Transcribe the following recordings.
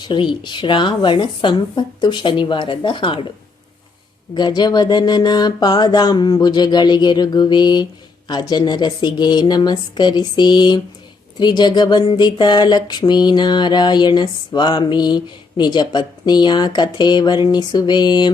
ಶ್ರೀ ಶ್ರಾವಣ ಸಂಪತ್ತು ಶನಿವಾರದ ಹಾಡು. ಗಜವದನನ ಪಾದಾಂಬುಜಗಳಿಗೆರುಗುವೆ ಅಜನರಸಿಗೆ ನಮಸ್ಕರಿಸಿ. ತ್ರಿಜಗವಂದಿತ ಲಕ್ಷ್ಮೀನಾರಾಯಣ ಸ್ವಾಮಿ, ನಿಜ ಪತ್ನಿಯ ಕಥೆ ವರ್ಣಿಸುವೆ.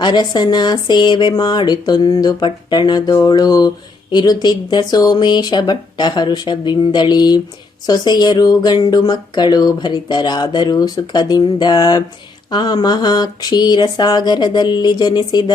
ಅರಸನ ಸೇವೆ ಮಾಡಿತೊಂದು ಪಟ್ಟಣದೋಳು, ಇರುತ್ತಿದ್ದ ಸೋಮೇಶ ಭಟ್ಟ ಹರುಷದಿಂದಳಿ ಸೊಸೆಯರು, ಗಂಡು ಮಕ್ಕಳು ಭರಿತರಾದರೂ ಸುಖದಿಂದ. ಆ ಮಹಾ ಕ್ಷೀರ ಸಾಗರದಲ್ಲಿ ಜನಿಸಿದ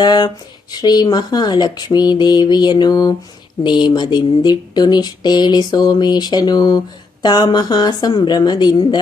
ಶ್ರೀ ಮಹಾಲಕ್ಷ್ಮೀ ದೇವಿಯನು ನೇಮದಿಂದಿಟ್ಟು ನಿಷ್ಠೇಳಿ ಸೋಮೇಶನು ತಾ ಮಹಾ ಸಂಭ್ರಮದಿಂದ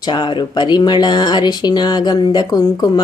ಚಾರು ಪರಿಮಳ ಅರಿಶಿನ, ಗಂಧ ಕುಂಕುಮ,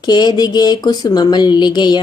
ಕೇದಿಗೆ ಕುಸುಮ ಮಲ್ಲಿಗೆಯ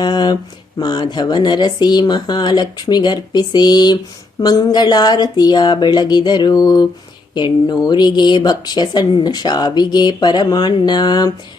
ಮಾಧವ ನರಸಿ ಮಹಾಲಕ್ಷ್ಮಿ ಮಹಾಲಕ್ಷ್ಮಿಗರ್ಪಿಸಿ ಮಂಗಳಾರತಿಯ ಬೆಳಗಿದರು. ಎಣ್ಣೂರಿಗೆ ಭಕ್ಷ್ಯ, ಸಣ್ಣ ಶಾವಿಗೆ ಪರಮಾಣ್ಣ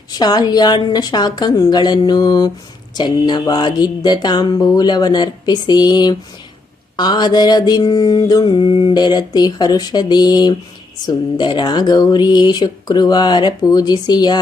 ಶಾಲ್ಯಾಣ್ಣ ಶಾಖಂಗಳನ್ನು ಚೆನ್ನವಾಗಿದ್ದ ತಾಂಬೂಲವನರ್ಪಿಸಿ, ಆದರದಿಂದುಂಡೆರತಿ ಹರುಷದಿ ಸುಂದರ ಗೌರಿ ಶುಕ್ರವಾರ ಪೂಜಿಸಿಯ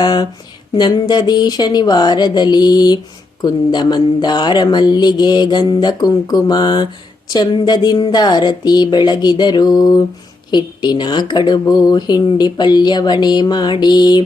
ನಂದದಿ ಶನಿವಾರದಲ್ಲಿ ಕುಂದ ಮಂದಾರ ಮಲ್ಲಿಗೆ ಗಂಧ ಕುಂಕುಮ ಚಂದದಿಂದಾರತಿ ಬೆಳಗಿದರು. ಹಿಟ್ಟಿನ ಕಡುಬು ಹಿಂಡಿ ಪಲ್ಯವಣೆ ಮಾಡಿ,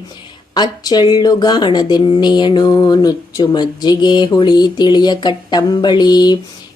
ಅಚ್ಚಳ್ಳು ಗಾಣದೆಣ್ಣೆಯನು ನುಚ್ಚು ಮಜ್ಜಿಗೆ ಹುಳಿ ತಿಳಿಯ ಕಟ್ಟಂಬಳಿ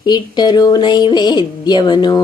ಇಟ್ಟರು ನೈವೇದ್ಯವನು.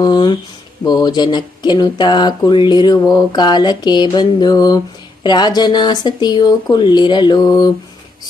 ಭೋಜನಕ್ಕೆನುತ ಕುಳ್ಳಿರುವೋ ಕಾಲಕ್ಕೆ ಬಂದು ರಾಜನ ಸತಿಯು ಕುಳ್ಳಿರಲು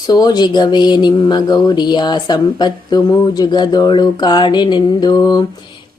ಸೋಜಿಗವೇ ನಿಮ್ಮ ಗೌರಿಯ ಸಂಪತ್ತು ಮೂಜುಗದೋಳು ಕಾಣೆನೆಂದು.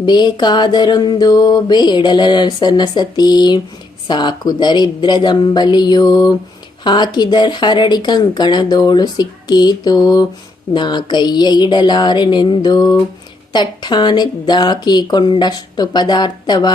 ಬೇಕಾದರೊಂದು ಬೇಡಲರಸನ ಸತಿ, ಸಾಕು ದರಿದ್ರದಂಬಲಿಯು. ಹಾಕಿದರ್ ಹರಡಿ ಕಂಕಣದೋಳು ಸಿಕ್ಕೀತು, ನಾ ಕೈಯ ಇಡಲಾರೆನೆಂದು. ತಟ್ಟಾನೆದ್ದಾಕಿಕೊಂಡಷ್ಟು ಪದಾರ್ಥವ,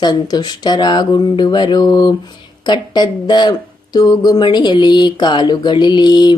ಸಂತುಷ್ಟರಾಗುಂಡುವರು. ಕಟ್ಟದ್ದ ತೂಗುಮಣಿಯಲಿ ಕಾಲುಗಳಿಲಿ.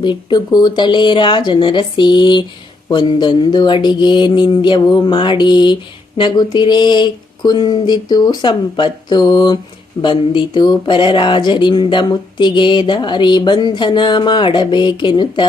ಬಿಟ್ಟು ಕೂತಳೆ ರಾಜನರಸಿ, ಒಂದೊಂದು ಅಡಿಗೆ ನಿಂದ್ಯವು ಮಾಡಿ ನಗುತಿರೇ ಕುಂದಿತು ಸಂಪತ್ತು. ಬಂದಿತು ಪರರಾಜರಿಂದ ಮುತ್ತಿಗೆ ದಾರಿ, ಬಂಧನ ಮಾಡಬೇಕೆನುತ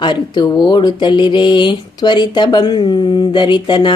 ಅರಿತು ಓಡುತ್ತಲಿರೆ ತ್ವರಿತ ಬಂದರಿತನ,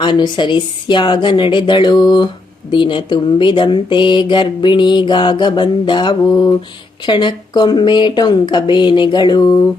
ಅನುಸರಿಸ್ಯಾಗ ನಡೆದಳು. ದಿನ ತುಂಬಿದಂತೆ ಗರ್ಭಿಣಿಗಾಗ ಬಂದಾವು. ಕ್ಷಣಕ್ಕೊಮ್ಮೆ ಟೊಂಕ ಬೇನೆಗಳು.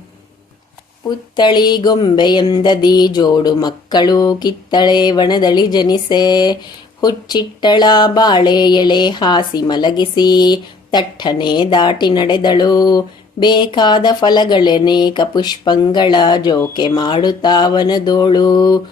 ಪುತ್ತಳಿ ಗೊಂಬೆಯಂದದಿ ಜೋಡು ಮಕ್ಕಳು ಕಿತ್ತಳೆ ವನದಳಿ ಜನಿಸೆ. ಹುಚ್ಚಿಟ್ಟಳ ಬಾಳೆ ಎಳೆ ಹಾಸಿ ಮಲಗಿಸಿ ತಟ್ಟನೆ ದಾಟಿ ನಡೆದಳು. ಬೇಕಾದ ಫಲಗಳನೇಕ ಪುಷ್ಪಂಗಳ ಜೋಕೆ ಮಾಡುತ್ತಾವನದೋಳು.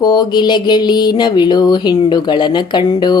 ಕೋಗಿಲೆಗಿಳಿ ನವಿಳು ಹಿಂಡುಗಳನ ಕಂಡು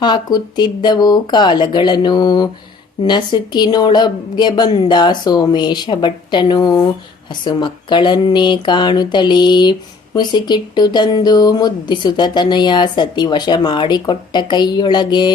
ಹಾಕುತ್ತಿದ್ದವು ಕಾಲಗಳನ್ನು. ನಸುಕಿನೊಳಗೆ ಬಂದ ಸೋಮೇಶ ಭಟ್ಟನು, ಹಸು ಮಕ್ಕಳನ್ನೇ ಕಾಣುತ್ತಲೇ ಮುಸುಕಿಟ್ಟು ತಂದು ಮುದ್ದಿಸುತ್ತ ತನಯ ಸತಿ ವಶ ಮಾಡಿಕೊಟ್ಟ ಕೈಯೊಳಗೆ,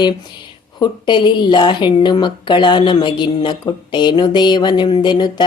ಹುಟ್ಟಲಿಲ್ಲ ಹೆಣ್ಣು ಮಕ್ಕಳ ನಮಗಿನ್ನ ಕೊಟ್ಟೇನು ದೇವನೆಂದೆನುತ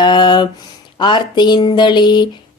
ಆರ್ತಿಯಿಂದಳಿ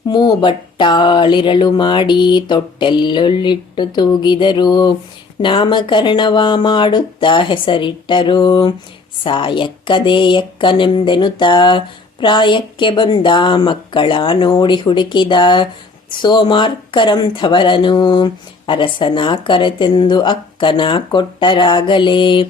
ಮೂಬಟ್ಟಾಳಿರಳು ಮಾಡಿ ತೊಟ್ಟೆಲ್ಲೊಳ್ಳಿಟ್ಟು ತೂಗಿದರು. ನಾಮಕರಣವ ಮಾಡುತ್ತಾ ಹೆಸರಿಟ್ಟರು. ಸಾಯಕ್ಕದೇಯಕ್ಕನೆಂದೆನುತ ಪ್ರಾಯಕ್ಕೆ ಬಂದ ಮಕ್ಕಳ ನೋಡಿ ಹುಡುಕಿದ ಸೋಮಾರ್ಕರಂಥವರನು ಅರಸನ ಕರೆತೆಂದು ಅಕ್ಕನ ಕೊಟ್ಟರಾಗಲೇ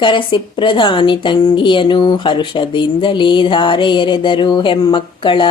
ಕರಸಿ ಪ್ರಧಾನಿ ತಂಗಿಯನು ಹರುಷದಿಂದಲೇ ಧಾರೆ ಎರೆದರು ಹೆಮ್ಮಕ್ಕಳ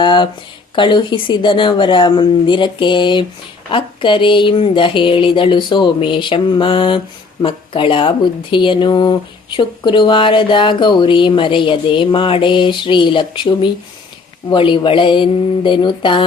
ಕಳುಹಿಸಿದನವರ ಮಂದಿರಕ್ಕೆ ಅಕ್ಕರೆಯಿಂದ ಹೇಳಿದಳು ಸೋಮೇಶಮ್ಮ. ಮಕ್ಕಳ ಬುದ್ಧಿಯನು ಶುಕ್ರವಾರದ ಗೌರಿ ಮರೆಯದೆ ಮಾಡೆ ಶ್ರೀಲಕ್ಷ್ಮಿ ಒಳಿವಳೆಂದೆನುತಾ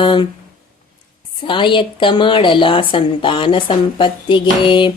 ಸಾಯಕ್ಕ ಮಾಡಲ ಸಂತಾನ ಸಂಪತ್ತಿಗೆ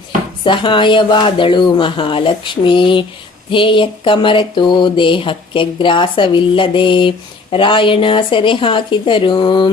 ಸಹಾಯವಾದಳು ಮಹಾಲಕ್ಷ್ಮಿ. ಧ್ಯೇಯಕ್ಕ ಮರೆತು ದೇಹಕ್ಕೆ ಗ್ರಾಸವಿಲ್ಲದೆ ರಾಯಣ ಸೆರೆ ಹಾಕಿದರು.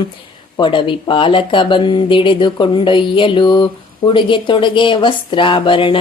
ಒಡವಿ ಪಾಲಕ ಬಂದಿಡಿದು ಕೊಂಡೊಯ್ಯಲು ಉಡುಗೆ ತೊಡುಗೆ ವಸ್ತ್ರಾಭರಣ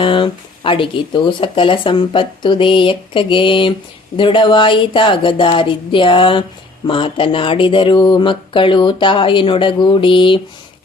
ಅಡಗಿತು ಸಕಲ ಸಂಪತ್ತು ದೇಯಕ್ಕಗೆ ದೃಢವಾಯಿತಾಗ ದಾರಿದ್ರ್ಯ. ಮಾತನಾಡಿದರು ಮಕ್ಕಳು ತಾಯಿನೊಡಗೂಡಿ,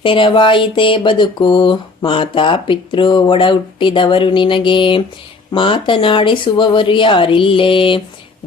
ತೆರವಾಯಿತೆ ಬದುಕು, ಮಾತಾ ಪಿತೃ ಒಡ ಹುಟ್ಟಿದವರು ನಿನಗೆ. ಮಾತನಾಡಿಸುವವರು ಯಾರಿಲ್ಲೇ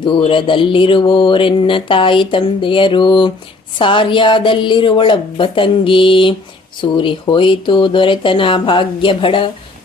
ದೂರದಲ್ಲಿರುವೋರೆನ್ನ ತಾಯಿ ತಂದೆಯರು, ಸಾರ್ಯಾದಲ್ಲಿರುವಳೊಬ್ಬ ತಂಗಿ. ಸೂರಿ ಹೋಯಿತು ದೊರೆತನ ಭಾಗ್ಯ ಬಡ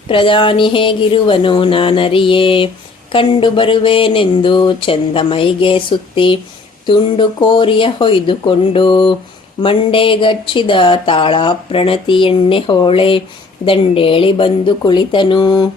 ಪ್ರಧಾನಿ ಹೇಗಿರುವನೋ ನಾನರಿಯೇ. ಕಂಡು ಬರುವೇನೆಂದು ಚಂದ ಮೈಗೆ ಸುತ್ತಿ ತುಂಡು ಕೋರಿಯ ಹೊಯ್ದುಕೊಂಡು ಮಂಡೆಗಚ್ಚಿದ ತಾಳ ಪ್ರಣತಿ ಎಣ್ಣೆ ಹೋಳೆ, ದಂಡೇಳಿ ಬಂದು ಕುಳಿತನು.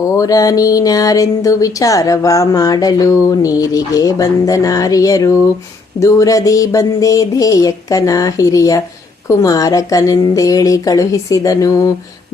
ಓರ ನೀನಾರೆಂದು ವಿಚಾರವ ಮಾಡಲು ನೀರಿಗೆ ಬಂದ ನಾರಿಯರು. ದೂರದಿ ಬಂದೇ ಧೇಯಕ್ಕನ ಹಿರಿಯ ಕುಮಾರಕನೆಂದೇಳಿ ಕಳುಹಿಸಿದನು.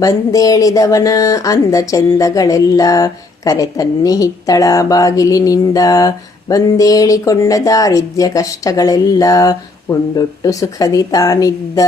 ಬಂದೇಳಿದವನ ಅಂದ ಚಂದಗಳೆಲ್ಲ ಕರೆತನ್ನಿ ಹಿತ್ತಳ ಬಾಗಿಲಿನಿಂದ. ಬಂದೇಳಿಕೊಂಡ ದಾರಿದ್ರ್ಯ ಕಷ್ಟಗಳೆಲ್ಲ ಉಂಡುಟ್ಟು ಸುಖದಿ ತಾನಿದ್ದ.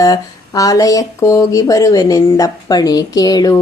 ಆಲಯಕ್ಕೋಗಿ ಬರುವೆನೆಂದಪ್ಪಣೆ ಕೇಳು.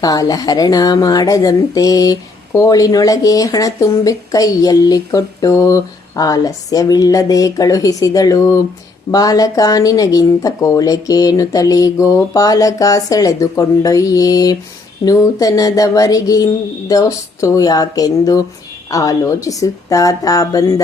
ಕಾಲಹರಣ ಮಾಡದಂತೆ ಕೋಳಿನೊಳಗೆ ಹಣ ತುಂಬಿ ಕೈಯಲ್ಲಿ ಕೊಟ್ಟು ಆಲಸ್ಯವಿಲ್ಲದೆ ಕಳುಹಿಸಿದಳು. ಬಾಲಕ, ನಿನಗಿಂತ ಕೋಲೆಕೇನು ತಲೆ? ಗೋಪಾಲಕ ಸೆಳೆದುಕೊಂಡೊಯ್ಯೆ ನೂತನದವರಿಗಿಂದೋಸ್ತು ಯಾಕೆಂದು ಆಲೋಚಿಸುತ್ತಾ ತಾ ಬಂದ.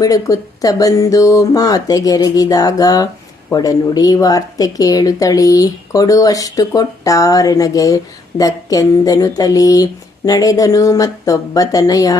ಮಿಡುಕುತ್ತ ಬಂದು ಮಾತೆಗೆರಗಿದಾಗ ಒಡನುಡಿ ವಾರ್ತೆ ಕೇಳುತ್ತಳಿ ಕೊಡುವಷ್ಟು ಕೊಟ್ಟಾರೆನಗೆ ದಕ್ಕೆಂದನು ತಲಿ. ನಡೆದನು ಮತ್ತೊಬ್ಬ ತನಯ.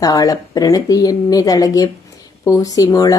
ತಾಳ ಪ್ರಣತಿಯನ್ನೇ ತಳಗೆ. ಪೂಸಿಮೊಳ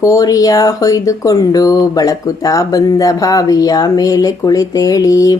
ಕೋರಿಯ ಹೊಯ್ದುಕೊಂಡು ಬಳಕುತಾ ಬಂದ ಬಾವಿಯ ಮೇಲೆ ಕುಳಿತೇಳಿ.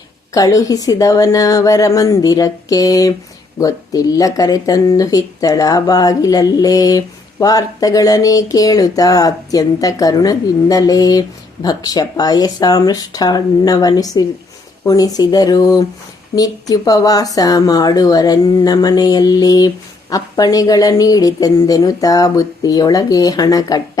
ಕಳುಹಿಸಿದವನವರ ಮಂದಿರಕ್ಕೆ. ಗೊತ್ತಿಲ್ಲ ಕರೆತಂದು ಹಿತ್ತಳ ಬಾಗಿಲಲ್ಲೇ. ವಾರ್ತೆಗಳನ್ನೇ ಕೇಳುತ್ತಾ ಅತ್ಯಂತ ಕರುಣದಿಂದಲೇ ಭಕ್ಷ್ಯ ಪಾಯಸ ಮೃಷ್ಟಾನ್ನವನಿಸಿ ಉಣಿಸಿದರು. ನಿತ್ಯುಪವಾಸ ಮಾಡುವರನ್ನ ಮನೆಯಲ್ಲಿ ಅಪ್ಪಣೆಗಳ ನೀಡಿತೆಂದೆನುತಾ ಬುತ್ತಿಯೊಳಗೆ ಹಣ ಕಟ್ಟ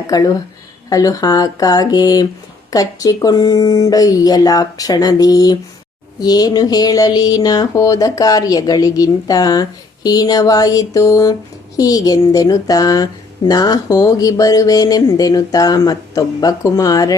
ಕಳು ಹಲು ಹಾಕಾಗೆ ಕಚ್ಚಿಕೊಂಡೊಯ್ಯಲಾಕ್ಷಣದಿ. ಏನು ಹೇಳಲಿ ನಾ ಹೋದ ಕಾರ್ಯಗಳಿಗಿಂತ ಹೀನವಾಯಿತು. ಹೀಗೆಂದೆನುತಾ ನಾ ಹೋಗಿ ಬರುವೆನೆಂದೆನುತಾ ಮತ್ತೊಬ್ಬ ಕುಮಾರ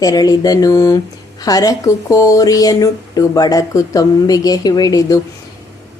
ತೆರಳಿದನು. ಹರಕು ಕೋರಿಯ ನುಟ್ಟು ಬಡಕು ತೊಂಬಿಗೆ ಹಿಡಿದು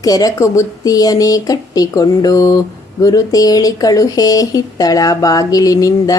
ಕೆರಕು ಬುತ್ತಿಯನೇ ಕಟ್ಟಿಕೊಂಡು ಗುರುತೇಳಿ ಕಳುಹೇ ಹಿತ್ತಳ ಬಾಗಿಲಿನಿಂದ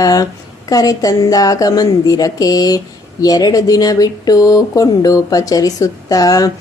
ಕರೆತಂದಾಗ ಮಂದಿರಕ್ಕೆ ಎರಡು ದಿನ ಬಿಟ್ಟು ಕೊಂಡು ಪಚರಿಸುತ್ತಾ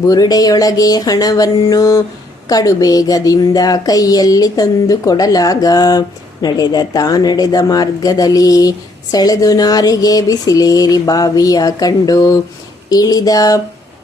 ಬುರುಡೆಯೊಳಗೆ ಹಣವನ್ನು ಕಡುಬೇಗದಿಂದ ಕೈಯಲ್ಲಿ ತಂದು ಕೊಡಲಾಗ ನಡೆದ ತಾ ನಡೆದ ಮಾರ್ಗದಲ್ಲಿ ಸೆಳೆದು ನಾರಿಗೆ ಬಿಸಿಲೇರಿ ಬಾವಿಯ ಕಂಡು ಇಳಿದ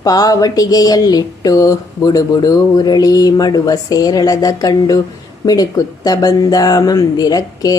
ಪಾವಟಿಗೆಯಲ್ಲಿಟ್ಟು ಬುಡುಬುಡು ಉರಳಿ ಮಡುವ ಸೇರಳದ ಕಂಡು ಮಿಡುಕುತ್ತ ಬಂದ ಮಂದಿರಕ್ಕೆ.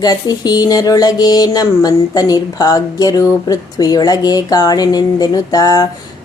ಗತಿಹೀನರೊಳಗೆ ನಮ್ಮಂತ ನಿರ್ಭಾಗ್ಯರು ಪೃಥ್ವಿಯೊಳಗೆ ಕಾಣೆನೆಂದೆನುತ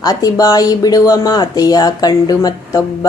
ಅತಿ ಬಾಯಿ ಬಿಡುವ ಮಾತೆಯ ಕಂಡು ಮತ್ತೊಬ್ಬ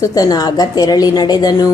ಸುತನಾಗ ತೆರಳಿ ನಡೆದನು.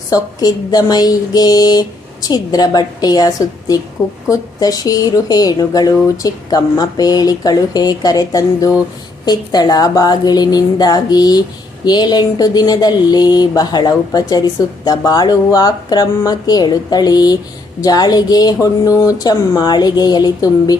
ಸೊಕ್ಕಿದ್ದ ಮೈಗೆ ಛಿದ್ರ ಬಟ್ಟೆಯ ಸುತ್ತಿ ಕುಕ್ಕುತ್ತ ಶೀರು ಹೇಣುಗಳು ಚಿಕ್ಕಮ್ಮ ಪೇಳಿ ಕಳುಹೆ ಕರೆತಂದು ಹಿತ್ತಳ ಬಾಗಿಲಿನಿಂದಾಗಿ ಏಳೆಂಟು ದಿನದಲ್ಲಿ ಬಹಳ ಉಪಚರಿಸುತ್ತ ಬಾಳುವ ಕ್ರಮ ಕೇಳುತ್ತಳಿ ಜಾಳಿಗೆ ಹೊಣ್ಣು ಚಮ್ಮಾಳಿಗೆ ಎಲಿ ತುಂಬಿ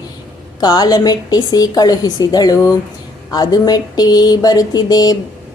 ಕಾಲ ಮೆಟ್ಟಿಸಿ ಕಳುಹಿಸಿದಳು. ಅದು ಮೆಟ್ಟಿ ಬರುತ್ತಿದೆ,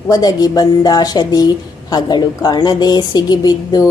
ಒದಗಿ ಬಂದಾಶದಿ ಹಗಳು ಕಾಣದೆ ಸಿಗಿಬಿದ್ದು,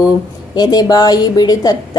ಎದೆ ಬಾಯಿ ಬಿಡುತ್ತತ್ತ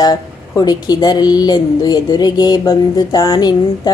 ಹುಡುಕಿದರಲ್ಲೆಂದು ಎದುರಿಗೆ ಬಂದು ತಾನಿಂತ.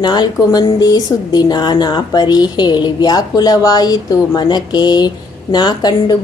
ನಾಲ್ಕು ಮಂದಿ ಸುದ್ದಿ ನಾನಾ ಪರಿ ಹೇಳಿ ವ್ಯಾಕುಲವಾಯಿತು ಮನಕೆ ನಾ ಕಂಡು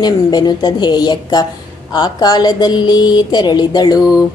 ನೆಂಬೆನು ತಧೇಯಕ್ಕ ಆ ಕಾಲದಲ್ಲಿ ತೆರಳಿದಳು.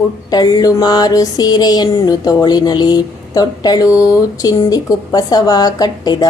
ಉಟ್ಟಳ್ಳು ಮಾರು ಸೀರೆಯನ್ನು ತೋಳಿನಲಿ, ತೊಟ್ಟಳು ಚಿಂದಿ ಕುಪ್ಪಸವ ಕಟ್ಟಿದ.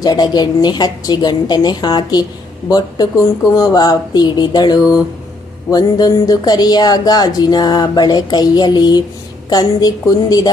ಜಡಗೆಣ್ಣೆ ಹಚ್ಚಿ ಗಂಟನೆ ಹಾಕಿ ಬೊಟ್ಟು ಕುಂಕುಮವ ತೀಡಿದಳು ಒಂದೊಂದು ಕರಿಯ ಗಾಜಿನ ಬಳೆ ಕೈಯಲ್ಲಿ ಕಂದಿ ಕುಂದಿದ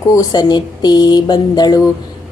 ಕೂಸನೆತ್ತಿ ಬಂದಳು.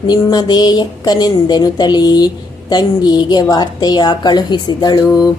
ನಿಮ್ಮದೇ ಎಕ್ಕನೆಂದೆನು ತಳಿ? ತಂಗಿಗೆ ವಾರ್ತೆಯ ಕಳುಹಿಸಿದಳು.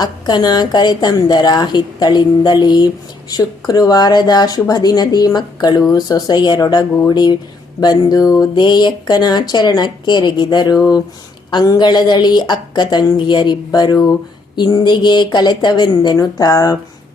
ಅಕ್ಕನ ಕರೆತಂದರ ಹಿತ್ತಳಿಂದಲಿ ಶುಕ್ರವಾರದ ಶುಭ ದಿನದಿ ಮಕ್ಕಳು ಸೊಸೆಯರೊಡಗೂಡಿ ಬಂದು ದೇಯಕ್ಕನ ಚರಣಕ್ಕೆರಗಿದರು ಅಂಗಳದಳಿ ಅಕ್ಕ ತಂಗಿಯರಿಬ್ಬರು ಇಂದಿಗೆ ಕಲೆತವೆಂದೆನುತಾ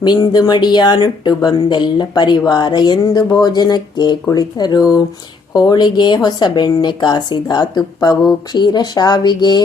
ಮಿಂದು ಮಡಿಯ ನುಟ್ಟು ಬಂದೆಲ್ಲ ಪರಿವಾರ ಎಂದು ಭೋಜನಕ್ಕೆ ಕುಳಿತರು. ಹೋಳಿಗೆ ಹೊಸ ಬೆಣ್ಣೆ ಕಾಸಿದ ತುಪ್ಪವು ಕ್ಷೀರಶಾವಿಗೆ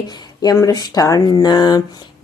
ಯಮೃಷ್ಟಾನ್ನ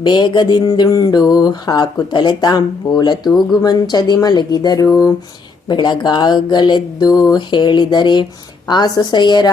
ಬೇಗದಿಂದುಂಡು ತಲೆ ತಾಂಬೂಲ ತೂಗು ಮಂಚದಿ ಮಲಗಿದರು. ಬೆಳಗಾಗಲೆದ್ದು ಹೇಳಿದರೆ ಆ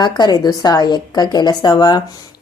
ಕರೆದು ಸಾಯಕ್ಕ ಕೆಲಸವ.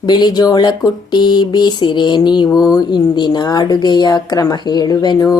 ಬಿಳಿಜೋಳ ಕುಟ್ಟಿ ಬೀಸಿರೆ ನೀವು ಇಂದಿನ ಅಡುಗೆಯ ಕ್ರಮ ಹೇಳುವೆನು.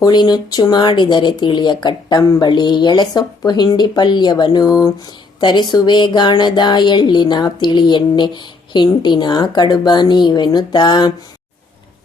ಹುಳಿನುಚ್ಚು ಮಾಡಿದರೆ ತಿಳಿಯ ಕಟ್ಟಂಬಳಿ ಎಳೆಸೊಪ್ಪು ಹಿಂಡಿ ಪಲ್ಯವನು. ತರಿಸುವೆ ಗಾಣದ ಎಳ್ಳಿನ ತಿಳಿ ಹಿಂಟಿನ ಕಡುಬ ನೀವೆನುತಾ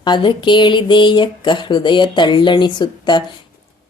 ಅದು ಕೇಳಿದೆಯಕ್ಕ ಹೃದಯ ತಳ್ಳಣಿಸುತ್ತ.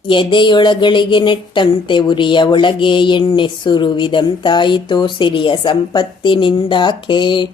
ಎದೆಯೊಳಗಳಿಗೆ ನೆಟ್ಟಂತೆ ಉರಿಯ ಒಳಗೆ ಎಣ್ಣೆ ಸುರುವಿದಂತಾಯಿತೋ ಸಿರಿಯ ಸಂಪತ್ತಿನಿಂದಾಕೆ.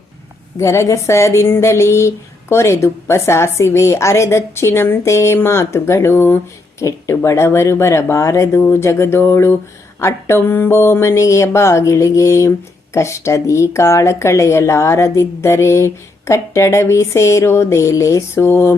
ಗರಗಸದಿಂದಲೀ ಕೊರೆದುಪ್ಪ ಸಾಸಿವೆ ಅರೆದಚ್ಚಿನಂತೆ ಮಾತುಗಳು. ಕೆಟ್ಟು ಬಡವರು ಬರಬಾರದು ಜಗದೋಳು. ಅಟ್ಟೊಂಬೋ ಮನೆಯ ಬಾಗಿಲಿಗೆ ಕಷ್ಟದಿ ಕಾಳ ಕಳೆಯಲಾರದಿದ್ದರೆ ಕಟ್ಟಡವಿ ಸೇರೋದೇ ಲೇಸು.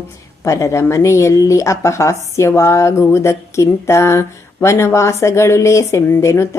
ಪರರ ಮನೆಯಲ್ಲಿ ಅಪಹಾಸ್ಯವಾಗುವುದಕ್ಕಿಂತ ವನವಾಸಗಳು ಲೇಸೆಂದೆನುತ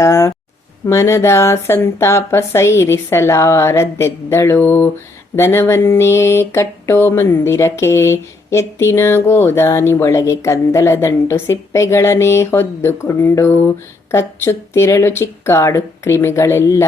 ಮನದ ಸಂತಾಪ ಸೈರಿಸಲಾರದ್ದೆದ್ದಳು. ದನವನ್ನೇ ಕಟ್ಟೋ ಮಂದಿರಕ್ಕೆ ಎತ್ತಿನ ಗೋದಾನಿ ಒಳಗೆ ಕಂದಲ ದಂಟು ಸಿಪ್ಪೆಗಳನ್ನೇ ಹೊದ್ದುಕೊಂಡು ಕಚ್ಚುತ್ತಿರಲು ಚಿಕ್ಕಾಡು ಕ್ರಿಮಿಗಳೆಲ್ಲ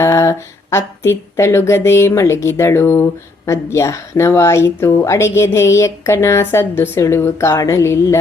ಅತ್ತಿತ್ತಲುಗದೆ ಮಲಗಿದಳು. ಮಧ್ಯಾಹ್ನವಾಯಿತು. ಅಡೆಗೆದೆ ಎಕ್ಕನ ಸದ್ದು ಸುಳುವು ಕಾಣಲಿಲ್ಲ.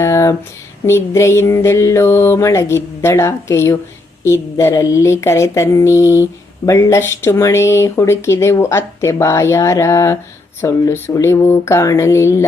ನಿದ್ರೆಯಿಂದೆಲ್ಲೋ ಮಳಗಿದ್ದಳಾಕೆಯು ಇದ್ದರಲ್ಲಿ ಕರೆ ತನ್ನಿ. ಬಳ್ಳಷ್ಟು ಮಣೆ ಹುಡುಕಿದೆವು ಅತ್ತೆ ಬಾಯಾರ. ಸೊಳ್ಳು ಸುಳಿವು ಕಾಣಲಿಲ್ಲ.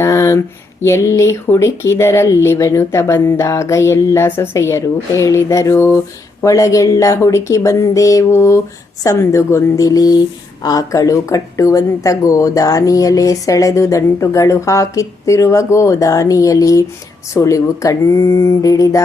ಎಲ್ಲಿ ಹುಡುಕಿದರಲ್ಲಿ ವೆನುತ ಬಂದಾಗ ಎಲ್ಲ ಸೊಸೆಯರು ಹೇಳಿದರು. ಒಳಗೆಲ್ಲ ಹುಡುಕಿ ಬಂದೆವು. ಸಂದುಗೊಂದಿಲಿ ಆಕಳು ಕಟ್ಟುವಂತ ಗೋದಾನಿಯಲೆ ಸೆಳೆದು ದಂಟುಗಳು ಹಾಕಿತ್ತಿರುವ ಗೋದಾನಿಯಲಿ ಸುಳಿವು ಕಂಡಿಡಿದ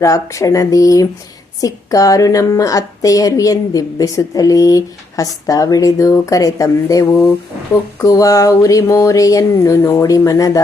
ರಾಕ್ಷಣದಿ, ಸಿಕ್ಕಾರು ನಮ್ಮ ಅತ್ತೆಯರು ಎಂದಿಬ್ಬಿಸುತ್ತಲೇ. ಹಸ್ತವಿಡಿದು ಕರೆ ತಂದೆವು. ಉಕ್ಕುವ ಉರಿಮೋರೆಯನ್ನು ನೋಡಿ ಮನದ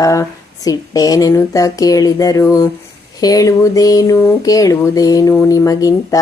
ಸಿಟ್ಟೇನೆನುತ ಕೇಳಿದರು. ಹೇಳುವುದೇನು, ಕೇಳುವುದೇನು ನಿಮಗಿಂತ?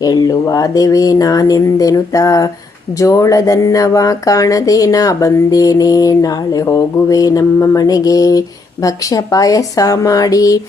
ಎಳ್ಳುವಾದೆವೇ ನಾನೆಂದೆನುತ? ಜೋಳದನ್ನವ ಕಾಣದೆ ನಾ ಬಂದೇನೆ, ನಾಳೆ ಹೋಗುವೆ ನಮ್ಮ ಮನೆಗೆ. ಭಕ್ಷ್ಯ ಪಾಯಸ ಮಾಡಿ,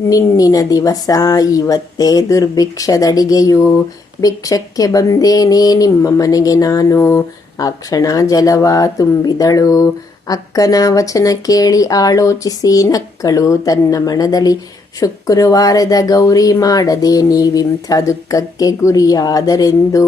ನಿನ್ನಿನ ದಿವಸ ಇವತ್ತೇ ದುರ್ಭಿಕ್ಷದಡಿಗೆಯು. ಭಿಕ್ಷಕ್ಕೆ ಬಂದೇನೆ ನಿಮ್ಮ ಮನೆಗೆ ನಾನು. ಆ ಕ್ಷಣ ಜಲವ ತುಂಬಿದಳು. ಅಕ್ಕನ ವಚನ ಕೇಳಿ ಆಲೋಚಿಸಿ, ನಕ್ಕಳು ತನ್ನ ಮನದಲ್ಲಿ ಶುಕ್ರವಾರದ ಗೌರಿ ಮಾಡದೆ ನೀವಿಂಥ ದುಃಖಕ್ಕೆ ಗುರಿಯಾದರೆಂದು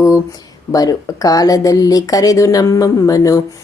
ಬರುವ ಕಾಲದಲ್ಲಿ ಕರೆದು ನಮ್ಮಮ್ಮನು,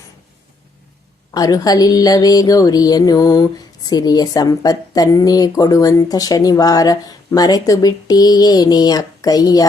ಅರುಹಲಿಲ್ಲವೇ ಗೌರಿಯನು, ಸಿರಿಯ ಸಂಪತ್ತನ್ನೇ ಕೊಡುವಂಥ ಶನಿವಾರ ಮರೆತು ಬಿಟ್ಟಿ ಏನೇ ಅಕ್ಕಯ್ಯ.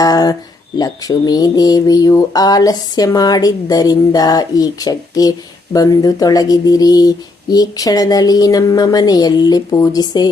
ಲಕ್ಷ್ಮೀ ದೇವಿಯು ಆಲಸ್ಯ ಮಾಡಿದ್ದರಿಂದ ಈ ಕ್ಷಕ್ಕೆ ಬಂದು ತೊಳಗಿದಿರಿ. ಈ ಕ್ಷಣದಲ್ಲಿ ನಮ್ಮ ಮನೆಯಲ್ಲಿ ಪೂಜಿಸೆ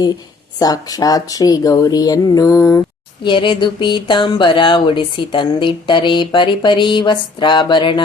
ಸಾಕ್ಷಾತ್ ಶ್ರೀ ಗೌರಿಯನ್ನು ಎರೆದು ಪೀತಾಂಬರ ಉಡಿಸಿ ತಂದಿಟ್ಟರೆ ಪರಿಪರಿ ವಸ್ತ್ರಾಭರಣ.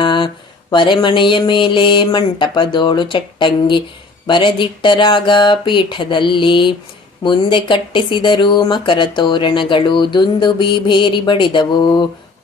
ವರೆಮನೆಯ ಮೇಲೆ ಮಂಟಪದೋಳು ಚಟ್ಟಂಗಿ ಬರೆದಿಟ್ಟರಾಗ ಪೀಠದಲ್ಲಿ. ಮುಂದೆ ಕಟ್ಟಿಸಿದರು ಮಕರ ತೋರಣಗಳು ದುಂದು ಭೇರಿ ಬಡಿದವು.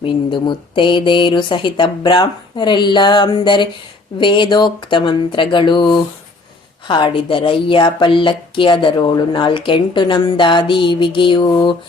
ಮಿಂದು ಮುತ್ತೈದೇರು ಸಹಿತ ಬ್ರಾಹ್ಮಣರೆಲ್ಲ ಅಂದರೆ ವೇದೋಕ್ತ ಮಂತ್ರಗಳು. ಹಾಡಿದರಯ್ಯ ಪಲ್ಲಕ್ಕಿ ಅದರೋಳು ನಾಲ್ಕೆಂಟು ನಮ್ದಾದೀವಿಗೆಯು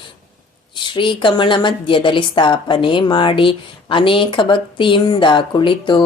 ಶ್ರೀಕಮಲ ಮಧ್ಯದಲ್ಲಿ ಸ್ಥಾಪನೆ ಮಾಡಿ ಅನೇಕ ಭಕ್ತಿಯಿಂದ ಕುಳಿತು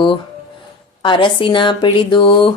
ಅರಸಿನ ಪಿಡಿದು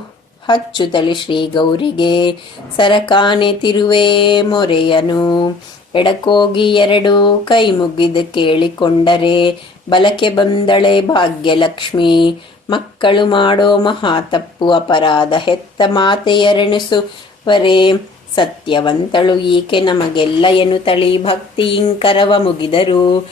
ಹಚ್ಚುತ್ತಲಿ ಶ್ರೀ ಗೌರಿಗೆ ಸರಕಾನೆ ತಿರುವೆ ಮೊರೆಯನು. ಎಡಕೋಗಿ ಎರಡು ಕೈ ಮುಗಿದು ಕೇಳಿಕೊಂಡರೆ ಬಲಕೆ ಬಂದಳೆ ಭಾಗ್ಯಲಕ್ಷ್ಮಿ. ಮಕ್ಕಳು ಮಾಡೋ ಮಹಾ ತಪ್ಪು ಅಪರಾಧ ಹೆತ್ತ ಮಾತೆಯರೆಣಿಸುವರೆ ಸತ್ಯವಂತಳು ಈಕೆ ನಮಗೆಲ್ಲ ಭಕ್ತಿ ಭಕ್ತಿಯಿಂಕರವ ಮುಗಿದರು.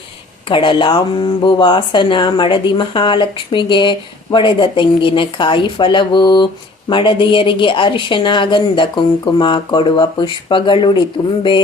ಕಡಲಾಂಬುವಾಸನ ಮಡದಿ ಮಹಾಲಕ್ಷ್ಮಿಗೆ ಒಡೆದ ತೆಂಗಿನ ಕಾಯಿ ಫಲವು. ಮಡದಿಯರಿಗೆ ಅರಿಶನ ಗಂಧ ಕುಂಕುಮ ಕೊಡುವ ಪುಷ್ಪಗಳುಡಿ ತುಂಬೆ,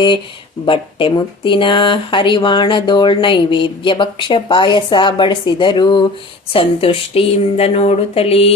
ಬಟ್ಟೆ ಮುತ್ತಿನ ಹರಿವಾಣದೋಳ್ ನೈವೇದ್ಯ ಭಕ್ಷ ಪಾಯಸ ಬಡಿಸಿದರು. ಸಂತುಷ್ಟಿಯಿಂದ ನೋಡುತ್ತಲಿ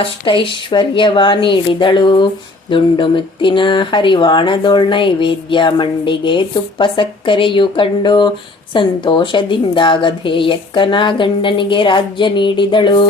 ಅಷ್ಟೈಶ್ವರ್ಯವ ನೀಡಿದಳು. ದುಂಡು ಮುತ್ತಿನ ಹರಿವಾಣದೋಳ್ ನೈವೇದ್ಯ ಮಂಡಿಗೆ ತುಪ್ಪ ಸಕ್ಕರೆಯು ಕಂಡು ಸಂತೋಷದಿಂದಾಗ ಧೇಯಕ್ಕನ ಗಂಡನಿಗೆ ರಾಜ್ಯ ನೀಡಿದಳು.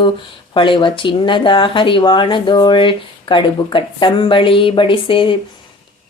ಹೊಳೆವ ಚಿನ್ನದ ಹರಿವಾಣದೋಳ್, ಕಡುಬು ಕಟ್ಟಂಬಳಿ ಬಡಿಸಿ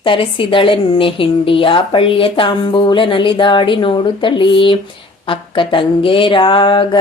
ತರಿಸಿದಳೆನ್ನೆ ಹಿಂಡಿಯ ಪಳ್ಯ ತಾಂಬೂಲ ನಲಿದಾಡಿ ನೋಡುತ್ತಳಿ ಅಕ್ಕ ತಂಗೇರಾಗ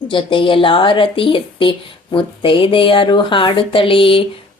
ಜೊತೆಯಲಾರತಿ ಎತ್ತಿ ಮುತ್ತೈದೆಯರು ಹಾಡುತ್ತಳಿ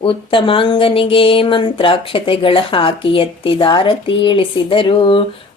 ಉತ್ತಮಾಂಗನಿಗೆ ಮಂತ್ರಾಕ್ಷತೆಗಳ ಹಾಕಿ ಎತ್ತಿದಾರತಿ ಇಳಿಸಿದರು.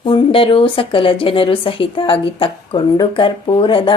ಉಂಡರು ಸಕಲ ಜನರು ಸಹಿತಾಗಿ ತಕ್ಕೊಂಡು ಕರ್ಪೂರದ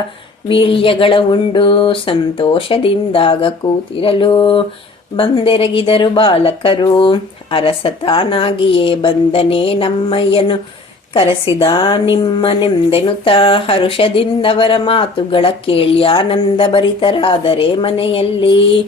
ವೀಳ್ಯಗಳ ಉಂಡು ಸಂತೋಷದಿಂದಾಗ ಕೂತಿರಲು. ಬಂದೆರಗಿದರು ಬಾಲಕರು ಅರಸತಾನಾಗಿಯೇ ಬಂದನೇ ನಮ್ಮಯ್ಯನು. ಕರೆಸಿದ ನಿಮ್ಮ ನೆಂದೆನುತ ಹರುಷದಿಂದವರ ಮಾತುಗಳ ಕೇಳಿ ಆನಂದ ಭರಿತರಾದರೆ ಮನೆಯಲ್ಲಿ.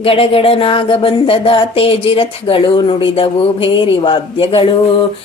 ಗಡಗಡನಾಗ ಬಂದದ ತೇಜಿರಥಗಳು ನುಡಿದವು ಭೇರಿ ವಾದ್ಯಗಳು.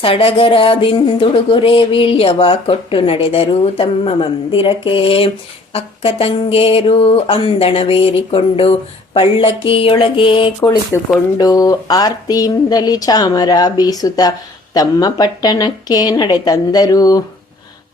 ಸಡಗರದಿಂದುಡುಗುರೆ ವೀಳ್ಯವ ಕೊಟ್ಟು ನಡೆದರು ತಮ್ಮ ಮಂದಿರಕ್ಕೆ. ಅಕ್ಕ ತಂಗೇರು ಅಂದಣವೇರಿಕೊಂಡು ಪಳ್ಳಕ್ಕಿಯೊಳಗೆ ಕುಳಿತುಕೊಂಡು ಆರ್ತಿಯಿಂದಲಿ ಚಾಮರ ಬೀಸುತ್ತ ತಮ್ಮ ಪಟ್ಟಣಕ್ಕೆ ನಡೆ ತಂದರು.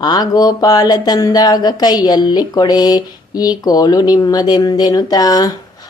ಆ ಗೋಪಾಲ ತಂದಾಗ ಕೈಯಲ್ಲಿ ಕೊಡೆ, ಈ ಕೋಲು ನಿಮ್ಮದೆಂದೆನುತ?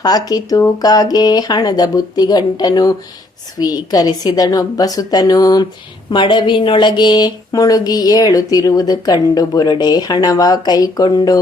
ಹಾಕಿ ತೂಕಾಗೆ ಹಣದ ಬುತ್ತಿಗಂಟನು ಸ್ವೀಕರಿಸಿದನೊಬ್ಬ ಸುತನು. ಮಡವಿನೊಳಗೆ ಮುಳುಗಿ ಏಳುತ್ತಿರುವುದು ಕಂಡು ಬುರುಡೆ ಹಣವ ಕೈಕೊಂಡು.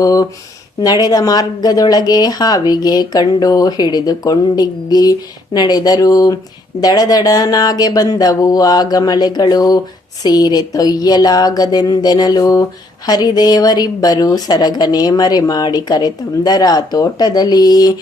ನಡೆದ ಮಾರ್ಗದೊಳಗೆ ಹಾವಿಗೆ ಕಂಡು ಹಿಡಿದುಕೊಂಡಿಗ್ಗಿ ನಡೆದರು. ದಡದಡನಾಗೆ ಬಂದವು ಆಗ ಮಳೆಗಳು ಸೀರೆ ತೊಯ್ಯಲಾಗದೆಂದೆನಲು. ಹರಿದೇವರಿಬ್ಬರು ಸರಗನೆ ಮರೆ ಮಾಡಿ ಕರೆತಂದರ ತೋಟದಲ್ಲಿ.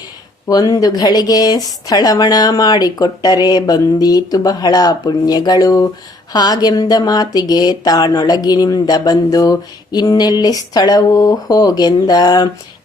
ಒಂದು ಘಳಿಗೆ ಸ್ಥಳವಣ ಮಾಡಿಕೊಟ್ಟರೆ ಬಂದೀತು ಬಹಳ ಪುಣ್ಯಗಳು. ಹಾಗೆಂದ ಮಾತಿಗೆ ತಾನೊಳಗಿನಿಂದ ಬಂದು, ಇನ್ನೆಲ್ಲಿ ಸ್ಥಳವೂ ಹೋಗೆಂದ.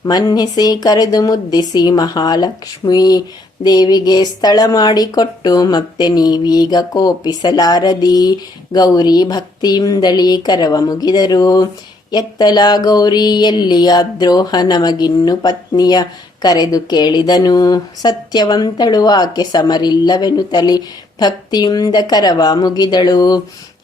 ಮನ್ನಿಸಿ ಕರೆದು ಮುದ್ದಿಸಿ ಮಹಾಲಕ್ಷ್ಮಿ, ದೇವಿಗೆ ಸ್ಥಳ ಮಾಡಿಕೊಟ್ಟು ಮತ್ತೆ ನೀವೀಗ ಕೋಪಿಸಲಾರದಿ. ಗೌರಿ ಭಕ್ತಿಯಿಂದಳಿ ಕರವ ಮುಗಿದರು. ಎತ್ತಲ ಗೌರಿ ಎಲ್ಲಿಯ ದ್ರೋಹ ನಮಗಿನ್ನು ಪತ್ನಿಯ ಕರೆದು ಕೇಳಿದನು, ಸತ್ಯವಂತಳು ಆಕೆ ಸಮರಿಲ್ಲವೆನುತಲಿ ಭಕ್ತಿಯಿಂದ ಕರವ ಮುಗಿದಳು.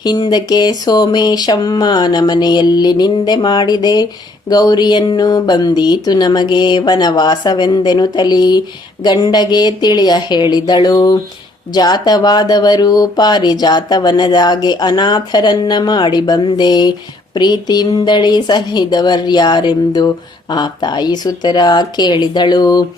ಹಿಂದಕ್ಕೆ ಸೋಮೇಶಮ್ಮನ ಮನೆಯಲ್ಲಿ ನಿಂದೆ ಮಾಡಿದೆ, ಗೌರಿಯನ್ನು ಬಂದೀತು ನಮಗೆ ವನವಾಸವೆಂದೆನು ತಲಿ, ಗಂಡಗೆ ತಿಳಿಯ ಹೇಳಿದಳು. ಜಾತವಾದವರು ಪಾರಿಜಾತವನದಾಗೆ ಅನಾಥರನ್ನ ಮಾಡಿ ಬಂದೆ ಪ್ರೀತಿಯಿಂದಳಿ ಸಹಿದವರ್ಯಾರೆಂದು ಆ ತಾಯಿ ಸುತರ ಕೇಳಿದಳು.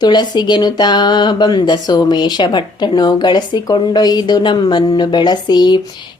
ತುಳಸಿಗೆನುತಾ ಬಂದ ಸೋಮೇಶ ಭಟ್ಟನು ಗಳಿಸಿಕೊಂಡೊಯ್ದು ನಮ್ಮನ್ನು ಬೆಳಸಿ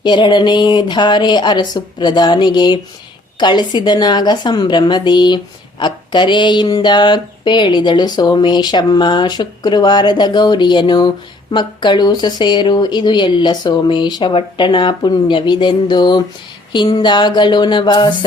ಎರಡನೇ ಧಾರೆ ಅರಸು ಪ್ರಧಾನಿಗೆ ಕಳಿಸಿದನಾಗ ಸಂಭ್ರಮದಿ. ಅಕ್ಕರೆಯಿಂದ ಪೇಳಿದಳು ಸೋಮೇಶಮ್ಮ, ಶುಕ್ರವಾರದ ಗೌರಿಯನು, ಮಕ್ಕಳು ಸೊಸೆಯರು, ಇದು ಎಲ್ಲ ಸೋಮೇಶ ಭಟ್ಟನ ಪುಣ್ಯವಿದೆಂದು. ಹಿಂದಾಗಲೋ ನವಾಸ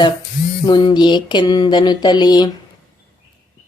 ಮುಂದೇಕೆಂದನು ತಲೆ.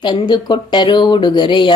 ತಂದುಕೊಟ್ಟರು ಉಡುಗೊರೆಯ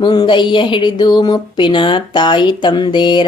ಮುಂಗಯ್ಯ ಹಿಡಿದು ಮುಪ್ಪಿನ ತಾಯಿ ತಂದೇರ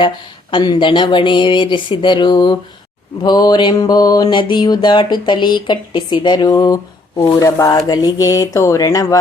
ಅಂದಣವಣೆವೆರಿಸಿದರು ಭೋರೆಂಬೋ ನದಿಯು ದಾಟು ತಲಿ ಕಟ್ಟಿಸಿದರು. ಊರ ಬಾಗಲಿಗೆ ತೋರಣವ,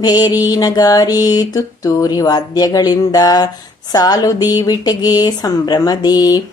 ಭೇರಿ ನಗಾರಿ ತುತ್ತೂರಿ ವಾದ್ಯಗಳಿಂದ ಸಾಲು ದೀವಿಟಗೆ ಸಂಭ್ರಮದಿ.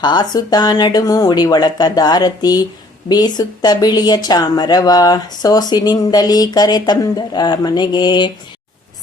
ಹಾಸುತ್ತ ನಡುಮೂಡಿ ಒಳಕ ದಾರತಿ ಬೀಸುತ್ತ ಬಿಳಿಯ ಚಾಮರವ, ಸೋಸಿನಿಂದಲೀ ಕರೆ ತಂದರ ಮನೆಗೆ.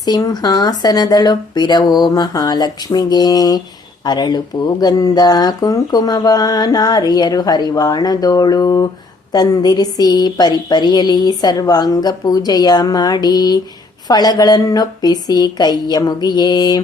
ಸಿಂಹಾಸನದಳೊಪ್ಪಿರವೋ ಮಹಾಲಕ್ಷ್ಮಿಗೆ. ಅರಳು ಪೂಗಂಧ, ಕುಂಕುಮವ, ನಾರಿಯರು ಹರಿವಾಣದೋಳು, ತಂದಿರಿಸಿ ಪರಿಪರಿಯಲಿ ಸರ್ವಾಂಗ ಪೂಜೆಯ ಮಾಡಿ, ಫಳಗಳನ್ನೊಪ್ಪಿಸಿ ಕೈಯ ಮುಗಿಯೇ.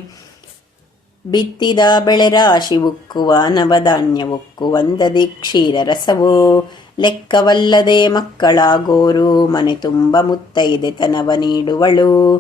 ಬಿತ್ತಿದ ಬೆಳೆ ರಾಶಿ ಉಕ್ಕುವ, ನವಧಾನ್ಯ ಉಕ್ಕುವಂದದಿ ಕ್ಷೀರ ರಸವೋ. ಲೆಕ್ಕವಲ್ಲದೆ ಮಕ್ಕಳಾಗೋರು, ಮನೆ ತುಂಬ ಮುತ್ತೈದೆ ತನವ ನೀಡುವಳು.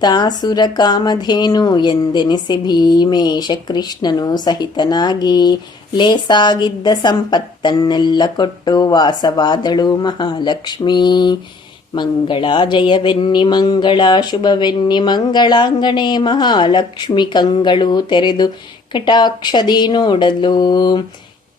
ತಾಸುರ ಕಾಮಧೇನು ಎಂದೆನಿಸಿ ಭೀಮೇಶ ಕೃಷ್ಣನು ಸಹಿತನಾಗಿ ಲೇಸಾಗಿದ್ದ ಸಂಪತ್ತನ್ನೆಲ್ಲ ಕೊಟ್ಟು ವಾಸವಾದಳು ಮಹಾಲಕ್ಷ್ಮಿ. ಮಂಗಳ ಜಯವೆನ್ನಿ, ಮಂಗಳ ಶುಭವೆನ್ನಿ, ಮಂಗಳಾಂಗಣೆ ಮಹಾಲಕ್ಷ್ಮಿ ಕಂಗಳು ತೆರೆದು ಕಟಾಕ್ಷದಿ ನೋಡಲು.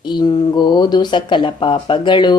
ಇಂಗೋದು ಸಕಲ ಪಾಪಗಳು,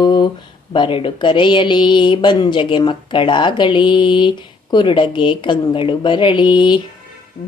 ಬರಡು ಕರೆಯಲಿ, ಬಂಜಗೆ ಮಕ್ಕಳಾಗಲಿ, ಕುರುಡಗೆ ಕಂಗಳು ಬರಳಿ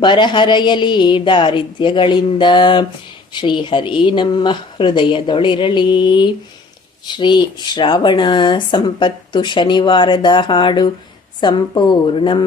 ಬರಹರೆಯಲಿ ದಾರಿದ್ರ್ಯಗಳಿಂದ ಶ್ರೀಹರಿ ನಮ್ಮ ಹೃದಯದೊಳಿರಲಿ. ಶ್ರೀ ಶ್ರಾವಣ ಸಂಪತ್ತು ಶನಿವಾರದ ಹಾಡು ಸಂಪೂರ್ಣಂ.